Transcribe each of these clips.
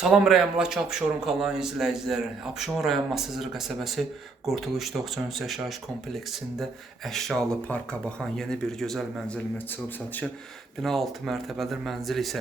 Salam rəyamlak Abşeron kanalının izləyiciləri. Abşeron rayon Masazır qəsəbəsi Qurtuluş 93 yaşayış kompleksində əşyalı parka baxan yeni bir gözəl mənzilimiz çıxıb satışa. Bina 6 mərtəbədir, mənzil isə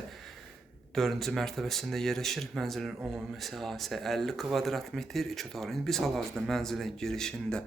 4-cü mərtəbəsində yerləşir. Mənzilin ümumi sahəsi 50 kvadrat metr, 2 otaqlı. İndi biz hal-hazırda mənzilin girişində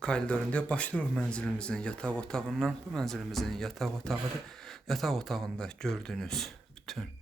koridorunda başlayırıq mənzilimizin yataq otağından. Bu mənzilimizin yataq otağıdır. Yataq otağında gördüyünüz bütün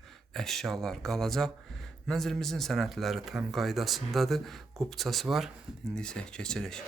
əşyalar qalacaq. Mənzilimizin sənədləri tam qaydasındadır. Qubçası var. İndi isə keçirik.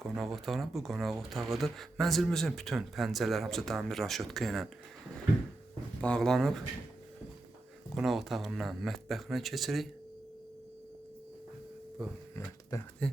Qonaq otağına bu qonaq otağıdır. Mənzilimizin bütün pəncərələri hamısı damir raşotka ilə bağlanıb. Qonaq otağından mətbəxinə keçirik. Bu mətbəxdir.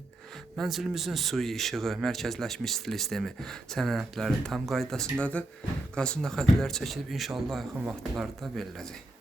Mənzilimizin suyu, işığı, mərkəzləşmiş stil sistemi, sənədləri tam qaydasındadır. Qazında xətlər çəkilib inşallah yaxın vaxtlarda veriləcək.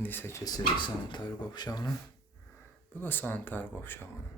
İndi isə keçirik sanitar qovşağına. Bu da sanitar qovşağıdır.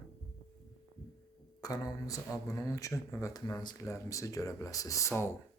Kanalımıza abunə olun ki, növbəti mənzillərimizi görə biləsiniz. Sağ olun.